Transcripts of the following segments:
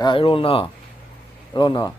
야, 일로 온나. 일로 온나.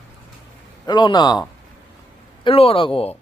일로 온나. 일로 오라고.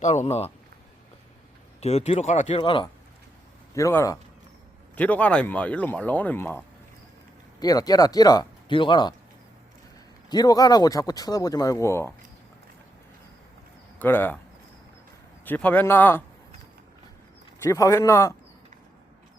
따라온나. 뒤, 뒤로 가라, 뒤로 가라. 뒤로 가라. 뒤로 가라, 임마. 일로 말라오네, 임마. 뛰라, 뛰라, 뛰라. 뒤로 가라. 뒤로 가라고 자꾸 쳐다보지 말고. 그래. 집합했나? 집합했나?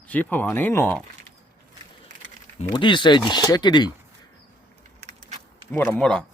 집합 안 했노? 못 있어야지, 새끼들이. 뭐라, 뭐라.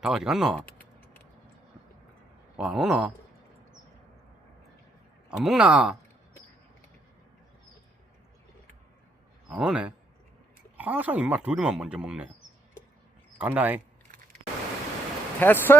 다 어디 갔노? 어, 안 오나? 안 먹나? 안 오네. 항상 입맛 둘이만 먼저 먹네. 간다잉. 됐어!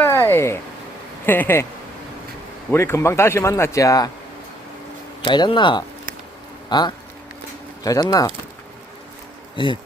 우리 금방 다시 만났자. 잘 잤나? 아? 잘 잤나?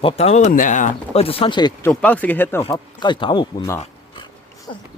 밥다 먹었네. 어제 산책 좀 빡세게 했더니 밥까지 다 먹었구나.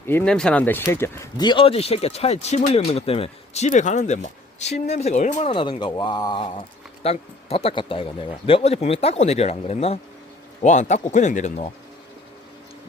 입 냄새 난다, 이 새끼야. 니 어제 이 새끼야 차에 침 흘리는 것 때문에 집에 가는데 막 침 냄새가 얼마나 나던가. 와. 딱, 다 닦았다, 이거 내가. 내가 어제 분명히 닦고 내리라 안 그랬나? 와, 안 닦고 그냥 내렸노.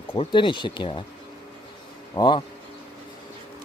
골 때리, 이 새끼야. 어?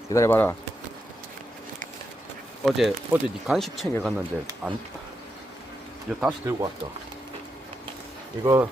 기다려봐라. 어제, 어제 니 간식 챙겨갔는데, 안, 이거 다시 들고 왔다. 이거,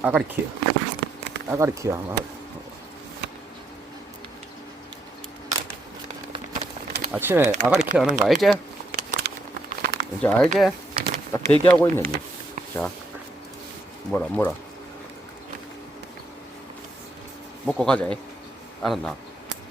아가리 키야. 아가리 키야. 아, 아침에 아가리 키 하는 거 알지? 이제 알지? 딱 대기하고 있네, 니. 자, 뭐라, 뭐라. 먹고 가자, 이. 알았나?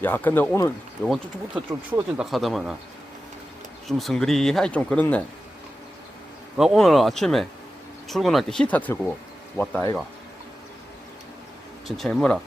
야, 근데 오늘 요번 주부터 좀 추워진다 하더만은 좀 성그리하기 좀 그렇네. 나 오늘 아침에 출근할 때 히터 틀고 왔다, 아이가. 천천히 뭐라.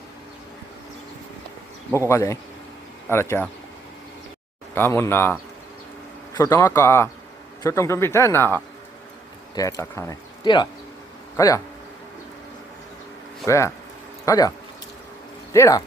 먹고 가자, 이. 알았자. 다 못나. 출동할까? 출동 준비 됐나? 됐다, 카네. 뛰라. 가자. 왜? 가자. 뛰라.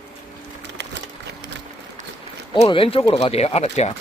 오늘 왼쪽으로. 알았지?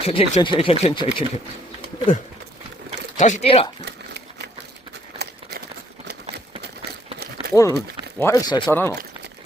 천천히, 천천히, 천천히, 천천히, 천천히. 다시 뛰라. 오늘 와이살 살아노.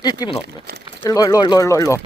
입김은 없네. 일로, 일로, 일로, 일로, 일로.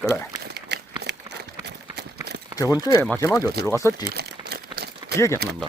그래. 저번 주에 마지막에 어디로 갔었지? 기억이 안 난다.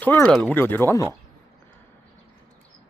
토요일 날 우리 어디로 갔노?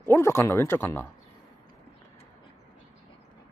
오른쪽 갔나, 왼쪽 갔나?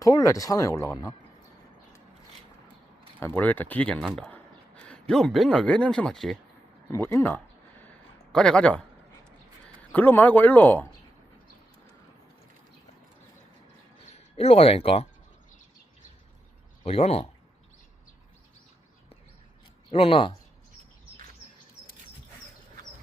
토요일 날에 산에 올라갔나? 아 모르겠다. 기억이 안 난다. 이거 맨날 왜 냄새 맡지? 뭐 있나? 가자, 가자. 글로 말고 일로. 일로 가자니까. 어디 가노? 일로 나.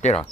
때라.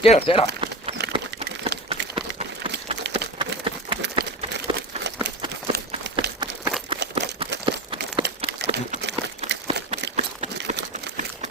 때라, 때라.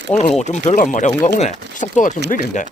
오늘 좀 별로란 말이야. 뭔가 오늘 속도가 좀 느린데.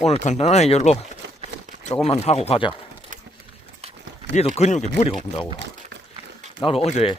오늘 간단하게 열로 조금만 하고 가자. 니도 근육에 무리가 온다고. 나도 어제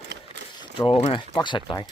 좀 빡셌다.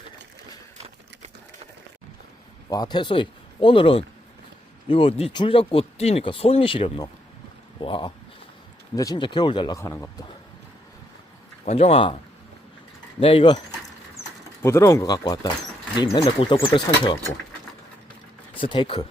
와, 태수이. 오늘은 이거 니 줄 잡고 뛰니까 손이 시렵노. 와. 이제 진짜 겨울 달락 하는 것 같다. 관종아. 내 이거 부드러운 거 갖고 왔다. 니 맨날 꿀떡꿀떡 삼켜갖고. 스테이크.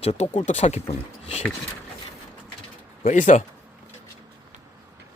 저 또 꿀떡 삼킬 뿐이. 새끼. 뭐 있어?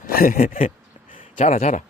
자라, 자라.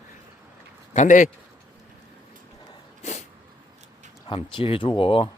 간대. 함 찌 해주고.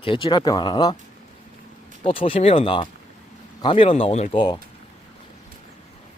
개찌랄병 안 하나? 또 초심 잃었나? 감 잃었나, 오늘 또?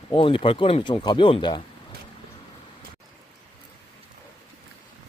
오늘 네 발걸음이 좀 가벼운데.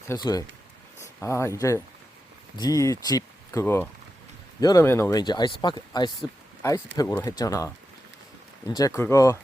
세수해. 아, 이제, 네 집, 그거, 여름에는 왜 이제 아이스파크, 아이스, 아이스팩으로 했잖아. 이제 그거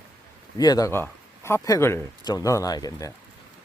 위에다가 핫팩을 좀 넣어놔야겠네.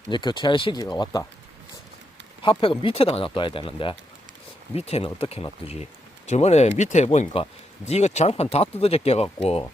이제 교체할 시기가 왔다. 핫팩은 밑에다가 놔둬야 되는데, 밑에는 어떻게 놔두지? 저번에 밑에 보니까, 니가 장판 다 뜯어져 깨갖고,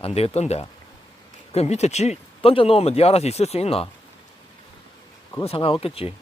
안 되겠던데. 그 밑에 지 던져 놓으면 니 알아서 있을 수 있나? 그건 상관없겠지.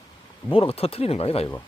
뭐라고 터트리는 거 아이가, 이거?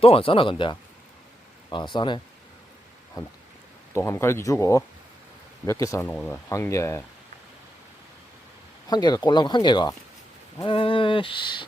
똥 안 싸나, 근데? 아, 싸네. 한, 똥한 갈기 주고. 몇 개 싸노, 오늘? 한 개. 한 개가 꼴랑 한 개가. 에이씨.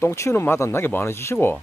똥 치우는 맛안 나게 많아지시고.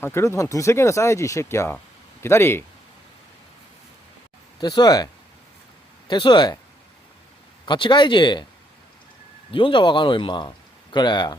한, 그래도 한 두세 개는 싸야지, 이 새끼야. 기다리. 됐어. 됐어. 같이 가야지. 니 혼자 와가노, 임마. 그래.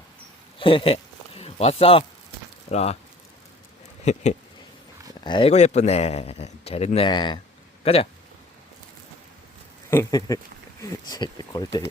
왔어. 라. 아이고, 예쁘네. 잘했네. 가자. 새끼, 골 때리.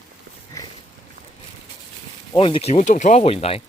오늘 근데 기분 좀 좋아 보인다. 잉?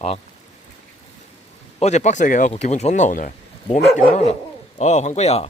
아. 어제 빡세게 해갖고 기분 좋나, 오늘? 몸이 깨어나나? 어, 황거야.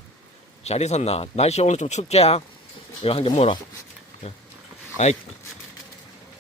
잘 있었나? 날씨 오늘 좀 춥지? 이거 한 개 물어. 자. 아이.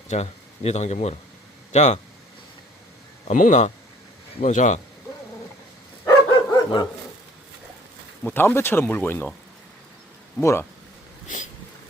자, 니도 한개 물어. 자. 안 먹나? 뭐, 자. 뭐라. 뭐, 담배처럼 물고 있노? 뭐라?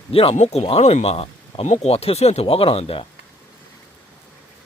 니는 안 먹고 뭐 하노, 임마? 안 먹고 와, 태수한테 와 그러는데.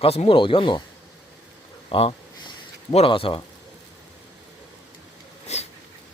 가서 물어, 어디 갔노? 아? 뭐라 가서?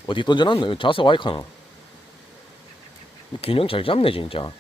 어디 던져놨노? 자세 와이카노? 이 균형 잘 잡네, 진짜.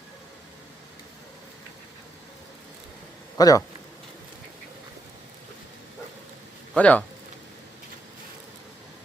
가자. 가자.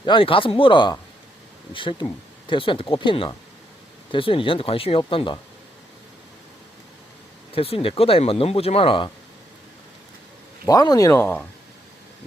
야, 니 가서 뭐라? 이 새끼, 태수한테 꼽혔나? 태수는 니한테 관심이 없단다. 태수는 내 거다, 임마. 넘보지 마라. 만 원이나.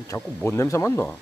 자꾸 뭔 냄새 맡나?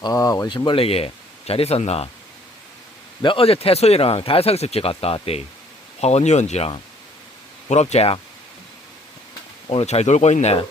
아, 원심벌레기. 잘 있었나? 내가 어제 태소이랑 달상습지 갔다 왔대. 화원유원지랑. 부럽지? 오늘 잘 놀고 있네.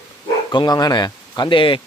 건강하네. 간대.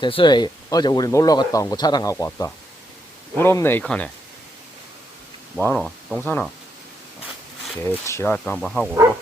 태소이, 어제 우리 놀러 갔다 온 거 자랑하고 왔다. 부럽네, 이 칸에. 뭐하노? 똥 사나? 개 지랄도 한번 하고.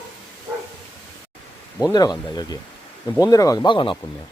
못 내려간다, 여기. 못 내려가게 막아놨군요.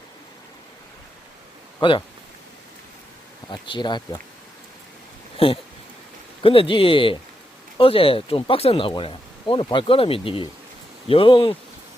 가자. 아, 찌랄뼈. 근데 니, 어제 좀 빡셌나 보네. 오늘 발걸음이 니, 영,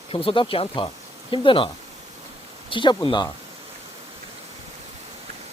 평소답지 않다. 힘드나? 지쳐뿐나?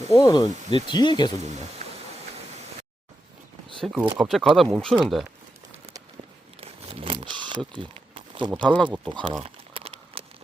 오늘은 내 뒤에 계속 있네. 새끼, 왜 갑자기 가다 멈추는데? 음, 새끼. 또 뭐 달라고 또 가나.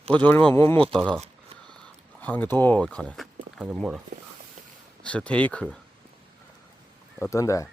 어제 얼마 못 먹었다가, 한 개더 가네. 한 개 뭐라. 스테이크. 어떤데?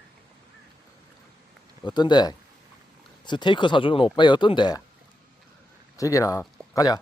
어떤데? 스테이크 사주는 오빠이 어떤데? 저기나, 가자.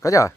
가자.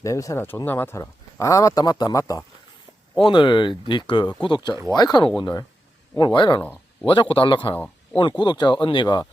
냄새나 존나 맡아라. 아, 맞다, 맞다, 맞다. 오늘, 니 그, 구독자, 와이카노 오늘? 오늘 와이라노? 왜 자꾸 달락하나? 오늘 구독자 언니가,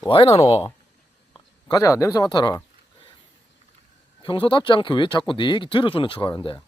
와이나노? 가자, 냄새 맡아라. 평소답지 않게 왜 자꾸 내 얘기 들어주는 척 하는데?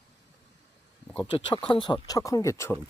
뭐 갑자기 착한 사, 착한 개처럼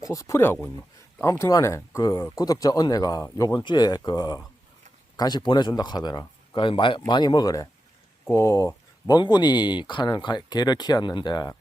코스프레 하고 있노. 아무튼 간에, 그, 구독자 언니가 요번 주에 그, 간식 보내준다 하더라. 그, 마, 많이 먹으래. 그, 멍군이 카는 가- 개를 키웠는데,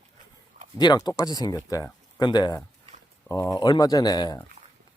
니랑 똑같이 생겼대. 근데, 어, 얼마 전에,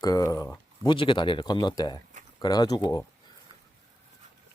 그, 무지개 다리를 건넜대. 그래가지고,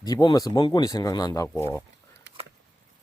니 보면서 멍군이 생각난다고,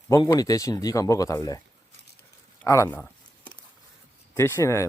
멍군이 대신 니가 먹어달래. 알았나? 대신에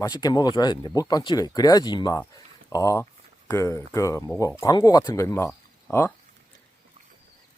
맛있게 먹어줘야 되는데 먹방 찍어. 그래야지 임마. 어? 그, 그, 뭐고, 광고 같은 거 임마. 어?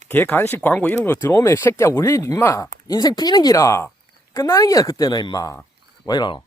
개 간식 광고 이런 거 들어오면 새끼야 우리 임마 인생 피는 기라. 끝나는 기야 그때는 임마. 왜 이러노?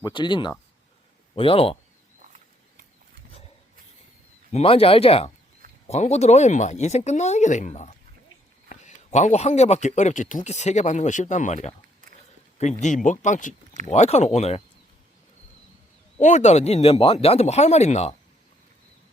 뭐 찔린나? 어디 가노? 뭔 말인지 알지? 광고 들어오면 임마 인생 끝나는 게다 임마. 광고 한 개밖에 어렵지 두 개, 세 개 받는 거 쉽단 말이야. 그니 먹방 찍, 뭐 할까노 오늘? 오늘따라 니 내, 뭐, 내한테 뭐 할 말 있나?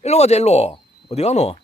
일로 가자 일로. 어디 가노?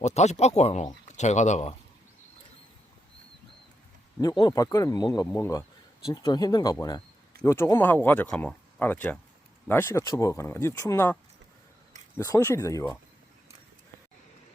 어, 다시 바꿔 와노. 잘 가다가. 니 오늘 발걸음이 뭔가 뭔가 진짜 좀 힘든가 보네. 요 조금만 하고 가자 가면 알았지? 날씨가 추워 가는 거야. 니도 춥나? 내 손실이다 이거.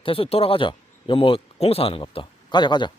됐어 돌아가자. 이거 뭐 공사하는 거 없다. 가자 가자.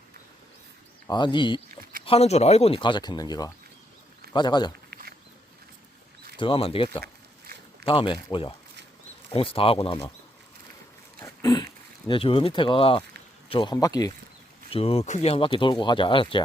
아, 니 하는 줄 알고 니 가자 했는 기가. 가자, 가자. 들어가면 안 되겠다. 다음에 오자. 공수 다 하고 나면. 이제 저 밑에가 저 한 바퀴, 저 크게 한 바퀴 돌고 가자. 알았지?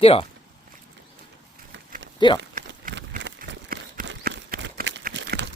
뛰라. 뛰라.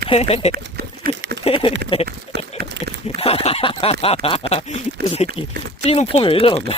그 새끼 찌는 폼이 왜 저런다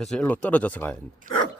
그래서 일로 떨어져서 가야 돼.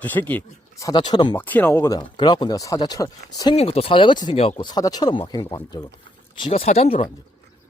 저 새끼 사자처럼 막 튀어나오거든. 그래갖고 내가 사자처럼, 생긴 것도 사자같이 생겨갖고 사자처럼 막 행동한 저거. 지가 사자인 줄 알지.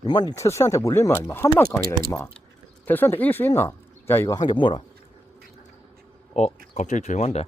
임마, 니 태수한테 물리면 임마, 한방깡이라 임마. 태수한테 이길 수 있나? 자, 이거 한 개 뭐라? 어, 갑자기 조용한데?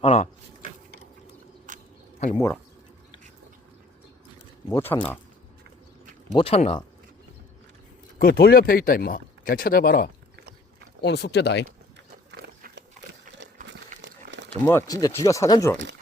하나. 한 개 뭐라? 못 찾나? 못 찾나? 그 돌 옆에 있다, 임마. 잘 찾아봐라. 오늘 숙제다잉. 정말 진짜 지가 사자인 줄 알았네.